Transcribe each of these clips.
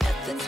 Nothing's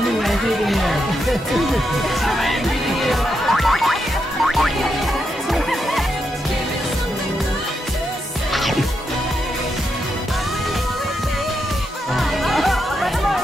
ini ngasih ini.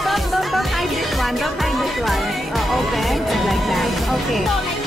Don't, don't, don't hide this one. Don't hide this one. Uh, open and like that. Okay.